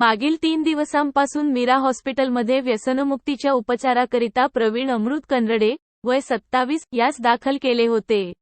मागील तीन दिवसांपासून मीरा हॉस्पिटलमध्ये व्यसनमुक्तीच्या उपचाराकरिता प्रवीण अमृत कन्नडे वय सत्तावीस यास दाखल केले होते.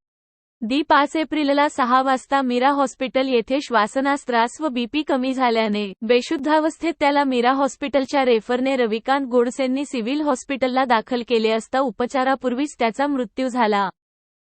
दी पाच एप्रिलला सहा वाजता मीरा हॉस्पिटल येथे श्वासनास त्रास व बीपी कमी झाल्याने बेशुद्धावस्थेत त्याला मीरा हॉस्पिटलच्या रेफरने रविकांत गोडसेंनी सिव्हिल हॉस्पिटलला दाखल केले असता उपचारापूर्वीच त्याचा मृत्यू झाला.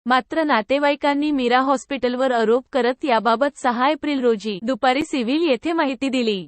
मात्र नातेवाईकांनी मीरा हॉस्पिटलवर आरोप करत याबाबत सहा एप्रिल रोजी दुपारी सिव्हिल येथे माहिती दिली.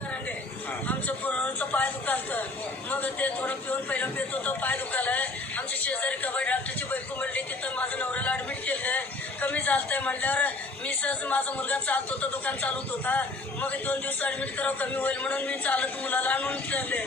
आमचं पोरांचं पाय दुखालतं. मग ते थोडं पिऊन पहिलं पित होतं पाय दुखालाय. आमच्या शेजारी कबड्डी डॉक्टरची बायको म्हणली तिथं माझं नवऱ्याला ऍडमिट केलंय. कमी चालतंय म्हणल्यावर मी सहज माझा मुलगा चालत होता दुकान चालत होता. मग दोन दिवस ऍडमिट करावं कमी होईल म्हणून मी चालत मुलाला आणून ठेवले.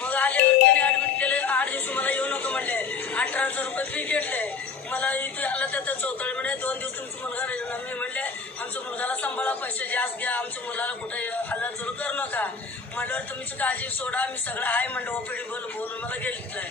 मग आल्यावर त्याने ऍडमिट केले आठ दिवस मला येऊ नको म्हणले. अठरा हजार रुपये फी घेतले मला इथे आलं तर चौथळे म्हणे दोन दिवस तुमचा मुलगा राहिला मी म्हणले आमच्या मुलगाला सांभाळा पैसे जास्त घ्या आमच्या मुलाला कुठे आला सुरू करू नका. म्हटल्यावर तुमची काळजी सोडा मी सगळं आहे म्हणलं ओपीडी बोल बोलून मला घेतलंय.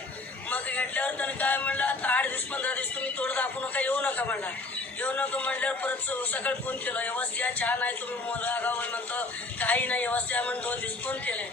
मग घेतल्यावर त्याने काय म्हणलं आता आठ दिवस पंधरा दिवस तुम्ही तोड दाखवू नका येऊ नका म्हणला. येऊ नका म्हणल्यावर परत स- सकाळी फोन केला व्यवस्थित छान आहे तुम्ही मुलं आगाव म्हणतो काही नाही व्यवस्थित म्हणून दोन दिवस फोन केले.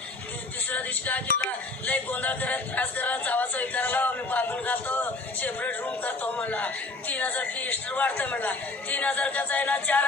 दुसऱ्या दिवशी काय केलं लय गोंधळ करायला त्रास करायला चावाचा करायला मी बांधून घालतो सेपरेट रूम करतो म्हणला. तीन हजार फी एक्स्ट्रा वाढतं म्हणला. तीन हजार कसं आहे ना चार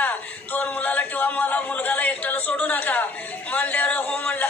ना दोन मुलाला ठेवा मला मुलगाला एकट्याला सोडू नका. म्हणल्यावर हो म्हणला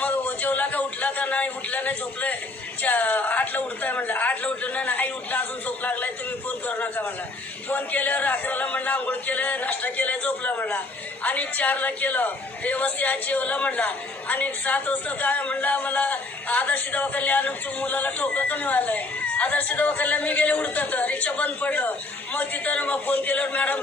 मग जेवला का उठला का नाही? उठला नाही झोपलंय? आठला उठताय म्हणलं. आठला उठलं नाही उठला अजून झोप लागलाय तुम्ही फोन करू नका म्हणला. फोन केल्यावर अकराला म्हणला आंघोळ केलं नाश्ता केलाय झोपला म्हणला. आणि चारला केलं व्यवस्थित आज जेवलं म्हणला. आणि सात वाजता काय म्हणला मला आदर्श दवाखान्याला तू मुलाला ठोकं कमी व्हायलाय. आदर्श दवाखान्याला मी गेले उडतात. रिक्षा बंद पडलं. मग तिथं मग फोन केल्यावर मॅडम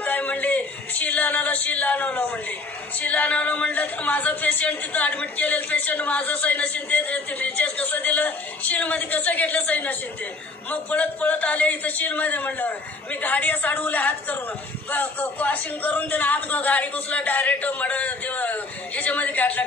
काय म्हणले? शिला आणलं शिला आणवलं म्हणले. शिला आणवलं म्हणलं तर माझं पेशंट तिथं ऍडमिट केलेलं पेशंट माझं सही ते रिचार्ज कसं दिलं? शील मध्ये कसं घेतलं सही ते मग पळत पळत आले इथं शील मध्ये म्हणल्यावर मी गाडी असं हात करून वॉशिंग करून त्यानं हात गाडी घुसला डायरेक्ट मड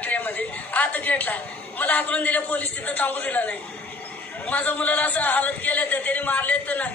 फॅक्टरीमध्ये ट्रेमध्ये आत घेतला मला हाकलून दिलं पोलीस तिथं थांबू दिला नाही. माझ्या मुलाला असं हालत केले तर त्याने मारले तर ना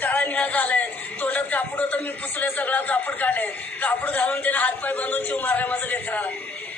काळा निळा झालाय. तोंडात कापड होतं मी पुसले सगळा कापड काढले. कापड घालून त्याने हातपाय बांधून जीव मारलाय माझं लेकराला.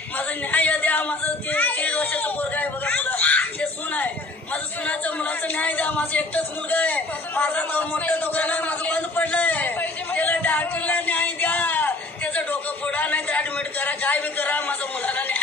माझं न्याय द्या माझं ते दीड वर्षाचं पोरगा आहे बघा मुलं. ते सून आहे. माझं सुनाचं मुलाचं न्याय द्या माझं एकटंच मुलगा आहे. माझं मोठं दुकान आहे माझं बंद पडलंय. त्याला डॉक्टरला न्याय द्या. त्याचं डोकं फोडा नाही तर ऍडमिट करा काय बी करा माझ्या मुलाला न्याय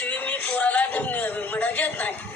द्या मी पोराला मडा घेत नाही.